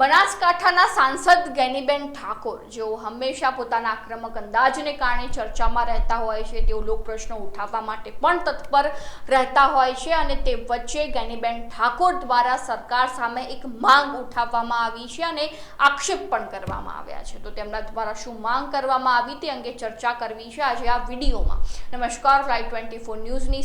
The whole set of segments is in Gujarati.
બનાસકાંઠાના સાંસદ ગેનીબેન ઠાકોર, જેઓ હંમેશા પોતાના આક્રમક અંદાજને કારણે ચર્ચામાં રહેતા હોય છે, તેઓ લોક પ્રશ્નો ઉઠાવવા માટે પણ તત્પર રહેતા હોય છે અને તે વચ્ચે ગેનીબેન ઠાકોર દ્વારા સરકાર સામે એક માંગ ઉઠાવવામાં આવી છે અને આક્ષેપ પણ કરવામાં આવ્યા છે. તો તેમના દ્વારા શું માંગ કરવામાં આવી તે અંગે ચર્ચા કરવી છે આજે આ વિડીયોમાં. નમસ્કાર લાઈવ ટ્વેન્ટી ફોર ન્યૂઝની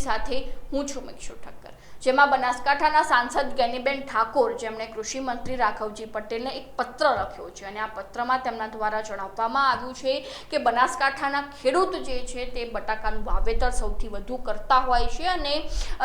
સાથે હું છું મિક્ષુ ઠક્કર. જેમાં બનાસકાંઠાના સાંસદ ગેનીબેન ઠાકોર, જેમણે કૃષિ મંત્રી રાઘવજી પટેલને એક પત્ર લખ્યો છે અને આ પત્રમાં તેમના દ્વારા જણાવવામાં આવ્યું છે કે બનાસકાંઠાના ખેડૂત જે છે તે બટાકાનું વાવેતર સૌથી વધુ કરતા હોય છે અને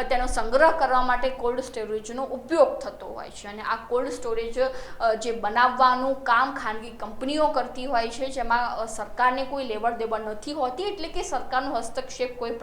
તેનો સંગ્રહ કરવા માટે કોલ્ડ સ્ટોરેજનો ઉપયોગ થતો હોય છે અને આ કોલ્ડ સ્ટોરેજ જે બનાવવાનું કામ ખાનગી કંપનીઓ કરતી હોય છે જેમાં સરકારને કોઈ લેવડ દેવડ નથી હોતી એટલે કે સરકારનો હસ્તક્ષેપ કોઈ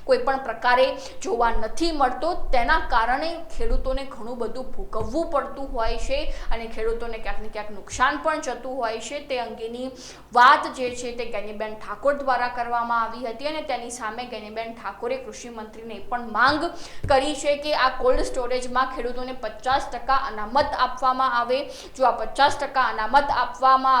કોઈ પણ પ્રકારે જોવા નથી મળતો, તેના કારણે ખેડૂતોને ઘણું બધું ભોગવવું પડતું હોય છે અને ખેડૂતોને ક્યાંક ને ક્યાંક નુકસાન પણ જતું હોય છે. તે અંગેની વાત જે છે તે ગેનીબેન ઠાકોર દ્વારા કરવામાં આવી હતી અને તેની સામે ગેનીબેન ઠાકોરે કૃષિ મંત્રીને પણ માંગ કરી છે કે આ કોલ્ડ સ્ટોરેજમાં ખેડૂતોને પચાસ ટકા અનામત આપવામાં આવે. જો આ પચાસ ટકા અનામત આપવામાં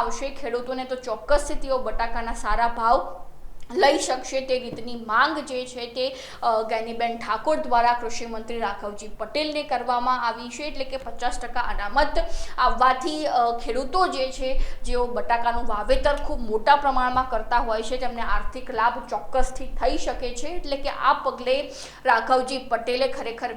આવશે, ખેડૂતોને તો ચોક્કસથી તેઓ બટાકાના સારા ભાવ લઈ શકશે તે રીતની માંગ જે છે તે જ્ઞાનીબેન ઠાકોર દ્વારા કૃષિમંત્રી રાઘવજી પટેલને કરવામાં આવી છે. એટલે કે પચાસ ટકા અનામત આવવાથી ખેડૂતો જે છે, જેઓ બટાકાનું વાવેતર ખૂબ મોટા પ્રમાણમાં કરતા હોય છે, તેમને આર્થિક લાભ ચોક્કસથી થઈ શકે છે. એટલે કે આ પગલે રાઘવજી પટેલે ખરેખર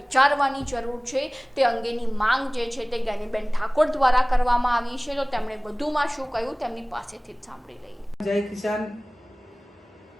વિચારવાની જરૂર છે. તે અંગેની માંગ જે છે તે જ્ઞાનીબેન ઠાકોર દ્વારા કરવામાં આવી છે. તો તેમણે વધુમાં શું કહ્યું? તેમની પાસેથી જ સાંભળી લઈએ. જય કિસાન.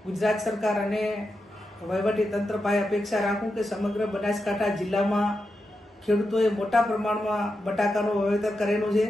ગુજરાત સરકાર અને વહીવટી તંત્ર પાસે અપેક્ષા રાખું કે સમગ્ર બનાસકાંઠા જિલ્લામાં ખેડૂતોએ મોટા પ્રમાણમાં બટાકાનું વાવેતર કરેલું છે.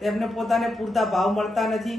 તેમને પોતાને પૂરતા ભાવ મળતા નથી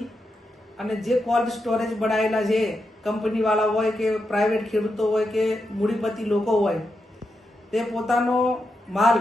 અને જે કોલ્ડ સ્ટોરેજ બનાવેલા છે, કંપનીવાળા હોય કે પ્રાઇવેટ ખેડૂતો હોય કે મૂડીપતિ લોકો હોય, તે પોતાનો માલ,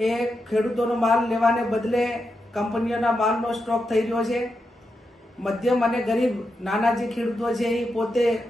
એ ખેડૂતોનો માલ લેવાને બદલે કંપનીઓના માલનો સ્ટોક થઈ રહ્યો છે. મધ્યમ અને ગરીબ નાના જે ખેડૂતો છે એ પોતે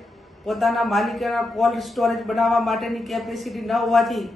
પોતાના માલિકના કોલ્ડ સ્ટોરેજ બનાવવા માટેની કેપેસિટી ન હોવાથી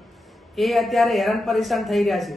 એ અત્યારે હેરાન પરેશાન થઈ રહ્યા છે.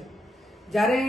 જ્યારે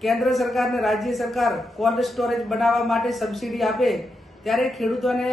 કેન્દ્ર સરકાર અને રાજ્ય સરકાર કોલ્ડ સ્ટોરેજ બનાવવા માટે સબસિડી આપે, ત્યારે ખેડૂતોને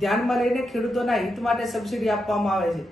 ધ્યાનમાં લઈને ખેડૂતોના હિત માટે સબસિડી આપવામાં આવે છે.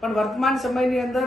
પણ વર્તમાન સમયની અંદર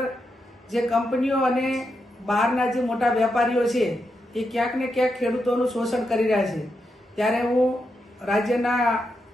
જે કંપનીઓ અને બહારના જે મોટા વેપારીઓ છે, એ ક્યાંક ને ક્યાંક ખેડૂતોનું શોષણ કરી રહ્યા છે. ત્યારે હું રાજ્યના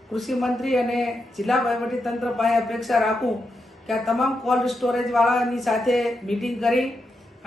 કૃષિ મંત્રી અને જિલ્લા વહીવટીતંત્ર પાસે અપેક્ષા રાખું કે આ તમામ કોલ્ડ સ્ટોરેજવાળાની સાથે મિટિંગ કરી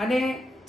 અને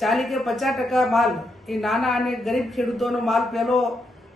ચાલી કે પચાસ ટકા માલ, એ નાના અને ગરીબ ખેડૂતોનો માલ પહેલો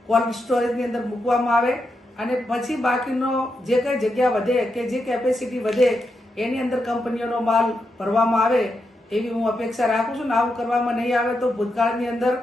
કોલ્ડ સ્ટોરેજની અંદર મૂકવામાં આવે અને પછી બાકીનો જે કંઈ જગ્યા વધે કે જે કેપેસિટી વધે, એની અંદર કંપનીઓનો માલ ભરવામાં આવે એવી હું અપેક્ષા રાખું છું. ને આવું કરવામાં નહીં આવે તો ભૂતકાળની અંદર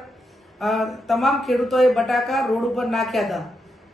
તમામ ખેડૂતોએ બટાકા રોડ ઉપર નાખ્યા હતા.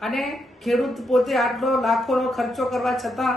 અને ખેડૂત પોતે આટલો લાખોનો ખર્ચો કરવા છતાં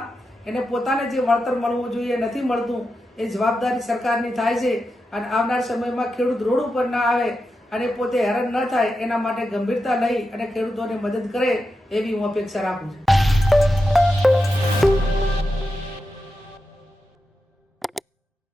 એને પોતાને જે વળતર મળવું જોઈએ નથી મળતું, એ જવાબદારી સરકારની થાય છે અને આવનાર સમયમાં ખેડૂત રોડ ઉપર ના આવે અને પોતે હેરાન ન થાય, એના માટે ગંભીરતા લઈ અને ખેડૂતોને મદદ કરે એવી હું અપેક્ષા રાખું છું.